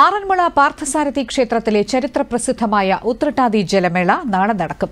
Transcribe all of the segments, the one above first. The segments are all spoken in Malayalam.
ആറന്മുള പാർത്ഥസാരഥി ക്ഷേത്രത്തിലെ ചരിത്രപ്രസിദ്ധമായ ഉത്രട്ടാതി ജലമേള നാളെ നടക്കും.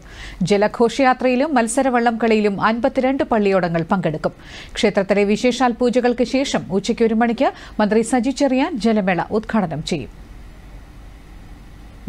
ജലഘോഷയാത്രയിലും മത്സരവള്ളം കളിയിലും അൻപത്തിരണ്ട് പള്ളിയോടങ്ങൾ പങ്കെടുക്കും. ക്ഷേത്രത്തിലെ വിശേഷാൽ പൂജകൾക്ക് ശേഷം ഉച്ചയ്ക്ക് ഒരു മണിക്ക് മന്ത്രി സജി ചെറിയാൻ ജലമേള ഉദ്ഘാടനം ചെയ്യും.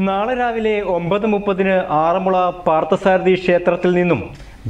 നാളെ രാവിലെ ഒമ്പത് മുപ്പതിന് ആറന്മുള പാർത്ഥസാരഥി ക്ഷേത്രത്തിൽ നിന്നും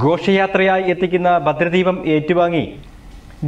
ഘോഷയാത്രയായി എത്തിക്കുന്ന ഭദ്രദീപം ഏറ്റുവാങ്ങി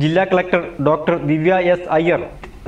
ജില്ലാ collector doctor Divya S Iyer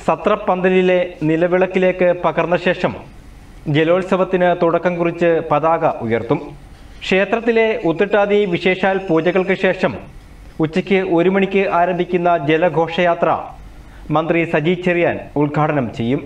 സത്രപ്പന്തലിലെ നിലവിളക്കിലേക്ക് പകർന്ന ശേഷം ജലോത്സവത്തിന് തുടക്കം കുറിച്ച് പതാക ഉയർത്തും. ക്ഷേത്രത്തിലെ ഉത്തിട്ടാതി വിശേഷാൽ പൂജകൾക്ക് ശേഷം ഉച്ചയ്ക്ക് ഒരു മണിക്ക് ആരംഭിക്കുന്ന ജലഘോഷയാത്ര മന്ത്രി സജി ചെറിയാൻ ഉദ്ഘാടനം ചെയ്യും.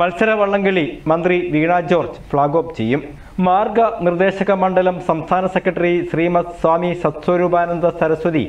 മത്സര വള്ളംകളി മന്ത്രി വീണ ജോർജ് ഫ്ളാഗ് ഓഫ് ചെയ്യും. മാർഗ നിർദ്ദേശക മണ്ഡലം സംസ്ഥാന സെക്രട്ടറി ശ്രീമത് സ്വാമി സത്സ്വരൂപാനന്ദ സരസ്വതി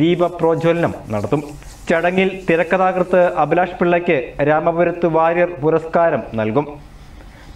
ദീപ പ്രോജ്വലനം നടത്തും. ചടങ്ങിൽ തിരക്കഥാകൃത്ത് അഭിലാഷ് പിള്ളയ്ക്ക് രാമപുരത്ത് വാര്യർ പുരസ്കാരം നൽകും.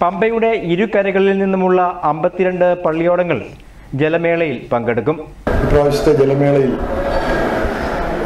പമ്പയുടെ ഇരുകരകളിൽ നിന്നുമുള്ള അമ്പത്തിരണ്ട് പള്ളിയോടങ്ങൾ ജലമേളയിൽ പങ്കെടുക്കും. ഇപ്രാവശ്യത്തെ ജലമേളയിൽ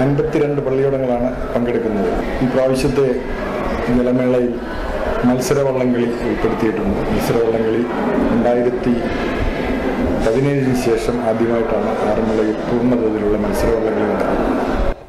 അൻപത്തിരണ്ട് പള്ളിയോടങ്ങളാണ് പങ്കെടുക്കുന്നത്. ഈ പ്രാവശ്യത്തെ ജലമേളയിൽ മത്സരവള്ളംകളി ഉൾപ്പെടുത്തിയിട്ടുണ്ട്. മത്സരവള്ളംകളി രണ്ടായിരത്തി പതിനേഴിന് ശേഷം ആദ്യമായിട്ടാണ് ആറന്മുളയിൽ പൂർണതോതിലുള്ള മത്സരവള്ളംകളി നടക്കുന്നത്.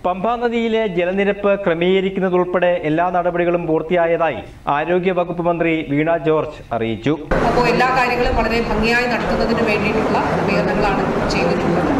പമ്പാ നദിയിലെ ജലനിരപ്പ് ക്രമീകരിക്കുന്നതുൾപ്പെടെ എല്ലാ നടപടികളും പൂർത്തിയായതായി ആരോഗ്യ വകുപ്പ് മന്ത്രി വീണ ജോർജ് അറിയിച്ചു. അപ്പോൾ എല്ലാ കാര്യങ്ങളും വളരെ ഭംഗിയായി നടത്തുന്നതിന് വേണ്ടിയിട്ടുള്ള ക്രമീകരണങ്ങളാണ് ചെയ്തിട്ടുള്ളത്.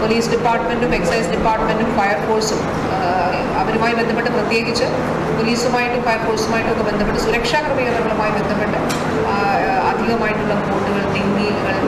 പോലീസ് ഡിപ്പാർട്ട്മെന്റും എക്സൈസ് ഡിപ്പാർട്ട്മെന്റും ഫയർഫോഴ്സും അവരുമായി ബന്ധപ്പെട്ട് പ്രത്യേകിച്ച് പോലീസുമായിട്ടും ഫയർഫോഴ്സുമായിട്ടും ഒക്കെ ബന്ധപ്പെട്ട് സുരക്ഷാ ക്രമീകരണങ്ങളുമായി ബന്ധപ്പെട്ട് അധികമായിട്ടുള്ള ബോട്ടുകൾ ഡിങ്കികൾ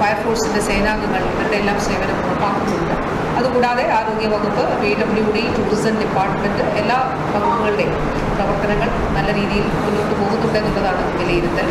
ഫയർഫോഴ്സിന്റെ സേനാംഗങ്ങൾ ഇവരുടെ എല്ലാം സേവനം ഉറപ്പാക്കുന്നുണ്ട്. അതുകൂടാതെ ആരോഗ്യ വകുപ്പ് P W D tourism department എല്ലാ വകുപ്പുകളുടെയും പ്രവർത്തനങ്ങൾ നല്ല രീതിയിൽ മുന്നോട്ട് പോകുന്നുണ്ടെന്നുള്ളതാണ് വിലയിരുത്തൽ.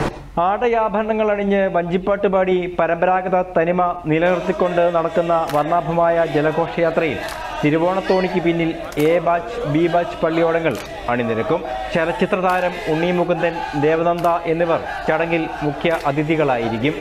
ആടയാഭരണങ്ങൾ അണിഞ്ഞ് വഞ്ചിപ്പാട്ട് പാടി പരമ്പരാഗത തനിമ നിലനിർത്തിക്കൊണ്ട് നടക്കുന്ന വർണാഭമായ ജലഘോഷയാത്രയിൽ തിരുവോണത്തോണിക്ക് പിന്നിൽ എ ബാച്ച് ബി ബാച്ച് പള്ളിയോടങ്ങൾ അണിനിരക്കും. ചലച്ചിത്ര താരം ഉണ്ണി മുകുന്ദൻ ദേവനന്ദ എന്നിവർ ചടങ്ങിൽ മുഖ്യ അതിഥികളായിരിക്കും.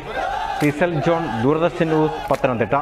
Cecil John Doordarshan news Pathanamthitta.